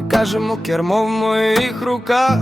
Кажемо, кермо в моїх руках,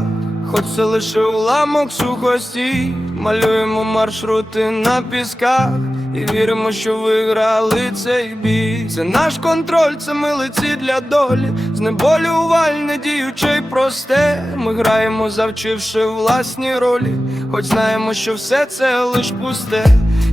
хоч це лише уламок сухості, малюємо маршрути на пісках і віримо, що виграли цей бій. Це наш контроль, це милиці для долі, знеболювальне діюче й просте. Ми граємо, завчивши власні ролі, хоч знаємо, що все це лиш пусте.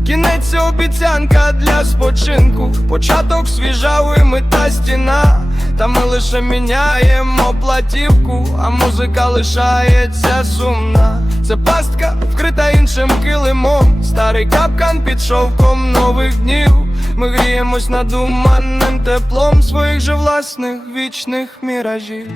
Кінець обіцянка для спочинку, початок свіжа мета стіна. Та ми лише міняємо платівку, а музика лишається сумна. Це пастка, вкрита іншим килимом, старий капкан під шовком нових днів. Ми гріємось надуманим теплом своїх же власних вічних міражів.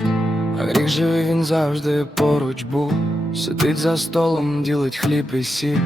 А гріх живий він завжди поруч був. Сидить за столом, ділить хліб і сіль.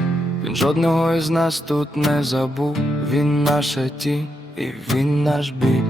Він жодного із нас тут не забув. Він наша тінь і він наш біль.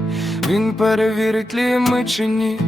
Він перевірить лі ми чи ні.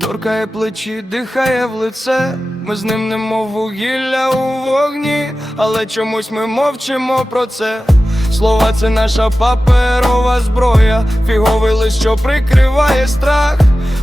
Торкає плечі, дихає в лице. Ми з ним немов вугілля у вогні, але чомусь ми мовчимо про це. Слова це наша паперова зброя, фіговий лист, що прикриває страх.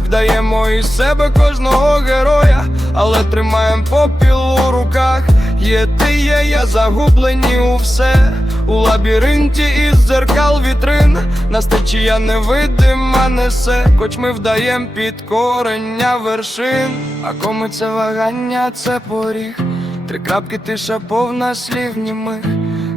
Вдаємо із себе кожного героя, але тримаємо попіл у руках. Є ти, є я загублені у все. У лабіринті із дзеркал вітрин Нас течія невидима несе, хоч ми вдаєм під корення вершин. А кому це вагання, це поріг. Три крапки тиша повна слів німих.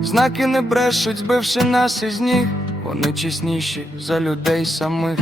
Знаки не брешуть, збивши нас із ніг. Вони чесніші за людей самих.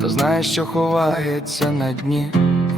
Та знаєш, що ховається на дні.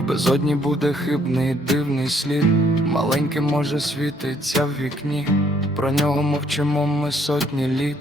Безодні буде хибний дивний слід. Маленький може світиться в вікні. Про нього мовчимо ми сотні літ,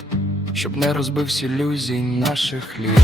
щоб не розбився ілюзій наших літ.